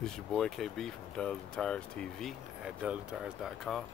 This is your boy KB from Dubs and Tires TV at dubsandtires.com.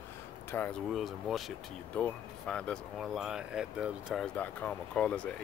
Tires, wheels, and more shipped to your door. Find us online at dubsandtires.com or call us at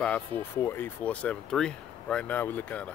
877-544-8473. Right now we're looking at a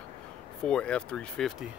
Ford F350.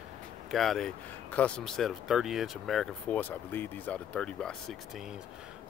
Got a custom set of 30-inch American Force. I believe these are the 30 by 16s.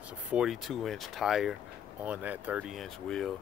It's a 42-inch tire on that 30-inch wheel.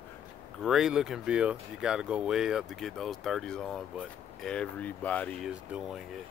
Great looking build. You got to go way up to get those 30s on, but everybody is doing it.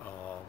Um,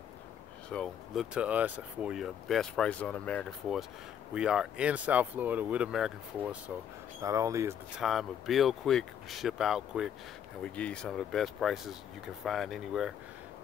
so look to us for your best prices on American Force. We are in South Florida with American Force, so not only is the time of build quick, we ship out quick, and we give you some of the best prices you can find anywhere.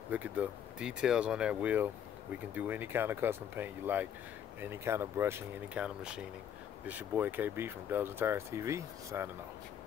Look at the details on that wheel. We can do any kind of custom paint you like, any kind of brushing, any kind of machining. This your boy KB from Dubs and Tires TV, signing off.